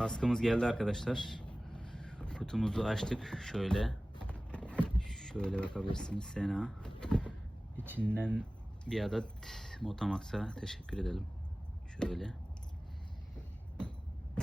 Kaskımız geldi arkadaşlar. Kutumuzu açtık. Şöyle. Şöyle bakabilirsiniz Sena. İçinden bir adet Motomax'a teşekkür edelim. Şöyle.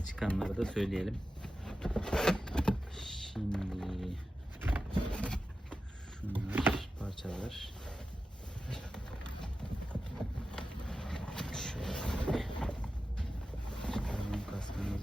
Çıkanları da söyleyelim.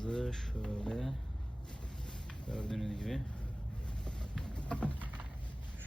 Kaskımızı şöyle. Gördüğünüz gibi.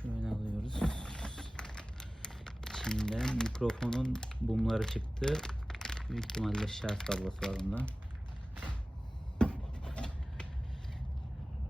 Şöyle alıyoruz. İçinden mikrofonun bumları çıktı. Büyük ihtimalle şarj kablosu var bunda.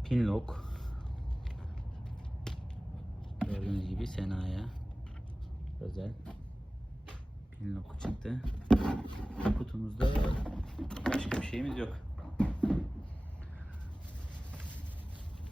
Pin lock. Gördüğünüz gibi Sena'ya özel pin lock çıktı. Kutumuzda başka bir şeyimiz yok.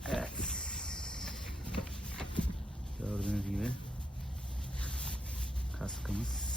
Evet. Gördüğünüz gibi kaskımız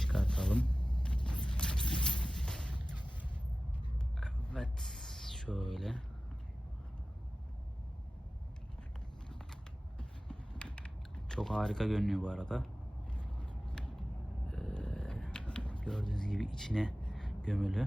çıkartalım. Evet, şöyle. Çok harika görünüyor bu arada. Ee, gördüğünüz gibi içine gömülü.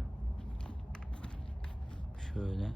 Şöyle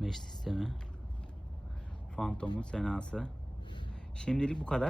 mesh sistemi. Phantom'un senası. Şimdilik bu kadar.